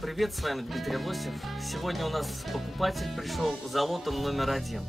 привет, с вами Дмитрий Лосев. Сегодня у нас покупатель пришел за лотом номер один.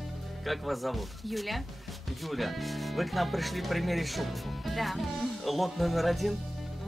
Как вас зовут? Юля. Юля. Вы к нам пришли примерить шубку. Да. Лот номер один.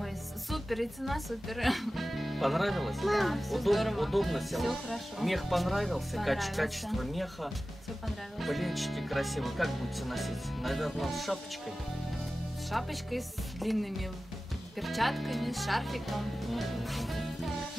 Ой, супер, и цена супер. Понравилось? Да, все Удоб- здорово. удобно Все сел? хорошо. Мех понравился? Каче- Понравился. качество меха. Все понравилось. Плечики красивые. Как будете носить? Наверное, с шапочкой? С шапочкой, с длинными перчатками, с шарфиком.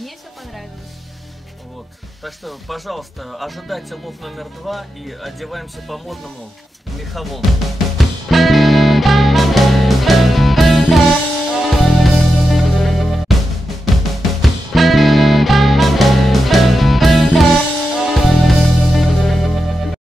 Мне все понравилось. Вот. Так что, пожалуйста, ожидайте лот номер два и одеваемся по модному меховому.